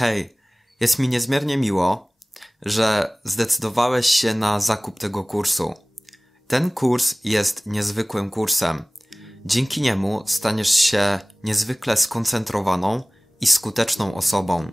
Hej, jest mi niezmiernie miło, że zdecydowałeś się na zakup tego kursu. Ten kurs jest niezwykłym kursem. Dzięki niemu staniesz się niezwykle skoncentrowaną i skuteczną osobą.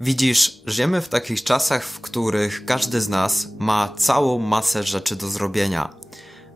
Widzisz, żyjemy w takich czasach, w których każdy z nas ma całą masę rzeczy do zrobienia.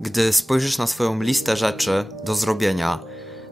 Gdy spojrzysz na swoją listę rzeczy do zrobienia,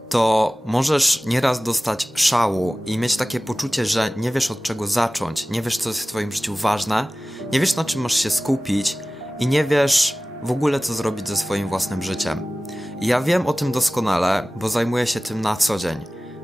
to możesz nieraz dostać szału i mieć takie poczucie, że nie wiesz od czego zacząć, nie wiesz co jest w Twoim życiu ważne, nie wiesz na czym masz się skupić i nie wiesz w ogóle co zrobić ze swoim własnym życiem. I ja wiem o tym doskonale, bo zajmuję się tym na co dzień.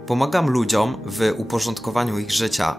Pomagam ludziom w uporządkowaniu ich życia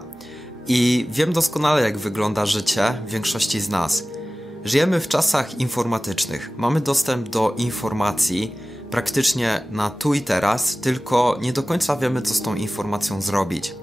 i wiem doskonale jak wygląda życie większości z nas. Żyjemy w czasach informatycznych, mamy dostęp do informacji, praktycznie na tu i teraz, tylko nie do końca wiemy, co z tą informacją zrobić.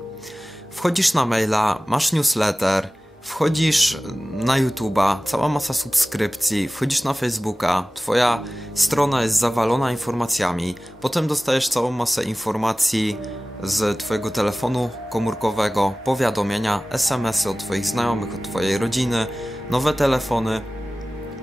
Wchodzisz na maila, masz newsletter, wchodzisz na YouTube'a, cała masa subskrypcji, wchodzisz na Facebooka, twoja strona jest zawalona informacjami, potem dostajesz całą masę informacji z twojego telefonu komórkowego, powiadomienia, SMSy od twoich znajomych, od twojej rodziny, nowe telefony,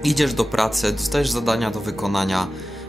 idziesz do pracy, dostajesz zadania do wykonania,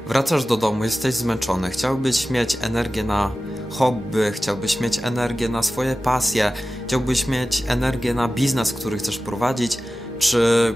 wracasz do domu, jesteś zmęczony, chciałbyś mieć energię na hobby, chciałbyś mieć energię na swoje pasje, chciałbyś mieć energię na biznes, który chcesz prowadzić, czy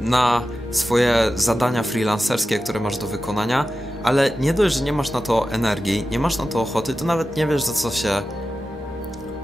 na swoje zadania freelancerskie, które masz do wykonania, ale nie dość, że nie masz na to energii, nie masz na to ochoty, to nawet nie wiesz za co się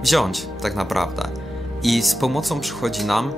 wziąć tak naprawdę. I z pomocą przychodzi nam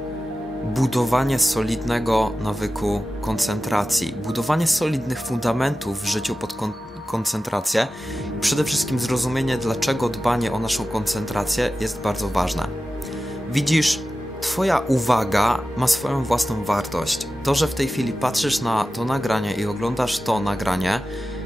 budowanie solidnego nawyku koncentracji, budowanie solidnych fundamentów w życiu pod kon koncentrację przede wszystkim zrozumienie, dlaczego dbanie o naszą koncentrację jest bardzo ważne. Widzisz, Twoja uwaga ma swoją własną wartość. To, że w tej chwili patrzysz na to nagranie i oglądasz to nagranie,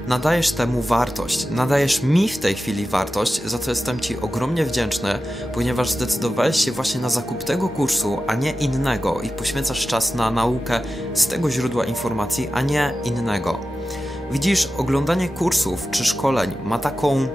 nadajesz temu wartość, nadajesz mi w tej chwili wartość, za co jestem Ci ogromnie wdzięczny, ponieważ zdecydowałeś się właśnie na zakup tego kursu, a nie innego i poświęcasz czas na naukę z tego źródła informacji, a nie innego. Widzisz, oglądanie kursów czy szkoleń ma taką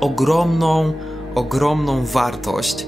ogromną, ogromną wartość,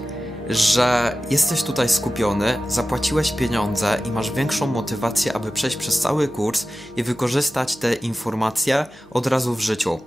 że jesteś tutaj skupiony, zapłaciłeś pieniądze i masz większą motywację, aby przejść przez cały kurs i wykorzystać te informacje od razu w życiu.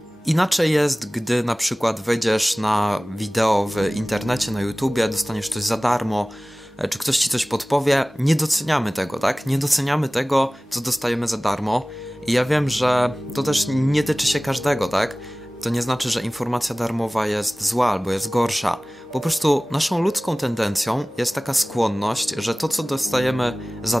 Inaczej jest, gdy na przykład wejdziesz na wideo w internecie, na YouTubie, dostaniesz coś za darmo, e, czy ktoś ci coś podpowie, nie doceniamy tego, tak? Nie doceniamy tego, co dostajemy za darmo. I ja wiem, że to też nie tyczy się każdego, tak? To nie znaczy, że informacja darmowa jest zła albo jest gorsza. Po prostu naszą ludzką tendencją jest taka skłonność, że to, co dostajemy za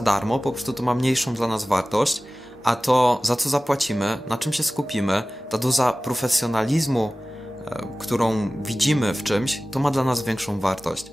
darmo, po prostu to ma mniejszą dla nas wartość, a to, za co zapłacimy, na czym się skupimy, ta doza profesjonalizmu, e, którą widzimy w czymś, to ma dla nas większą wartość.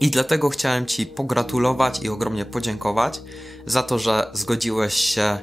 I dlatego chciałem Ci pogratulować i ogromnie podziękować za to, że zgodziłeś się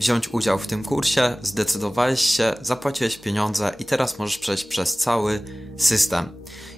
wziąć udział w tym kursie, zdecydowałeś się, zapłaciłeś pieniądze i teraz możesz przejść przez cały system.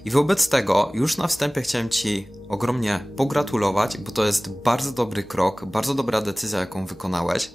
I wobec tego już na wstępie chciałem Ci ogromnie pogratulować, bo to jest bardzo dobry krok, bardzo dobra decyzja, jaką wykonałeś.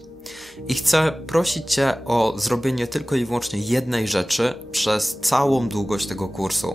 I chcę prosić Cię o zrobienie tylko i wyłącznie jednej rzeczy przez całą długość tego kursu.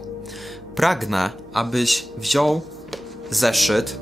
Pragnę, abyś wziął zeszyt,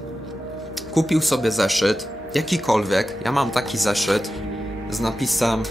kupił sobie zeszyt, jakikolwiek. Ja mam taki zeszyt, z napisem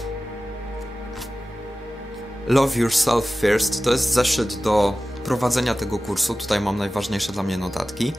Love Yourself First. To jest zeszyt do prowadzenia tego kursu. Tutaj mam najważniejsze dla mnie notatki.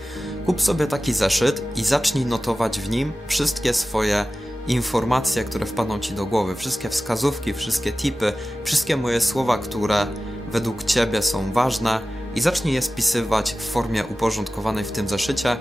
Kup sobie taki zeszyt i zacznij notować w nim wszystkie swoje informacje, które wpadną ci do głowy, wszystkie wskazówki, wszystkie tipy, wszystkie moje słowa, które według ciebie są ważne i zacznij je spisywać w formie uporządkowanej w tym zeszycie,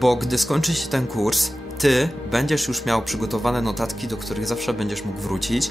bo gdy skończy się ten kurs, ty będziesz już miał przygotowane notatki, do których zawsze będziesz mógł wrócić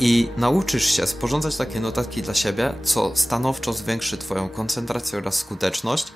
i nauczysz się sporządzać takie notatki dla siebie, co stanowczo zwiększy Twoją koncentrację oraz skuteczność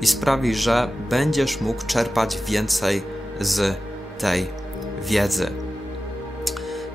i sprawi, że będziesz mógł czerpać więcej z tej wiedzy.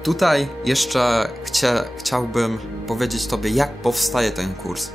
Tutaj jeszcze chcia, chciałbym powiedzieć Tobie, jak powstaje ten kurs.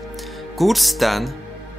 Kurs ten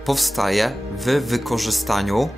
powstaje w wykorzystaniu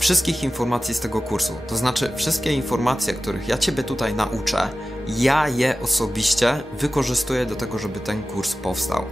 wszystkich informacji z tego kursu. To znaczy, wszystkie informacje, których ja Ciebie tutaj nauczę, ja je osobiście wykorzystuję do tego, żeby ten kurs powstał.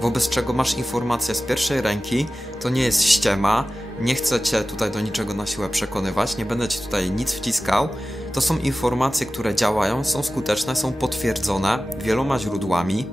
Wobec czego masz informacje z pierwszej ręki, to nie jest ściema, nie chcę Cię tutaj do niczego na siłę przekonywać, nie będę Ci tutaj nic wciskał. To są informacje, które działają, są skuteczne, są potwierdzone wieloma źródłami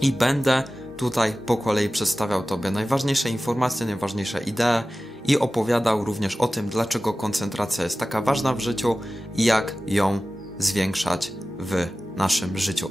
i będę tutaj po kolei przedstawiał Tobie najważniejsze informacje, najważniejsze idee i opowiadał również o tym, dlaczego koncentracja jest taka ważna w życiu i jak ją zwiększać w naszym życiu.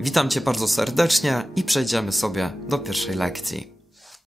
Witam Cię bardzo serdecznie i przejdziemy sobie do pierwszej lekcji.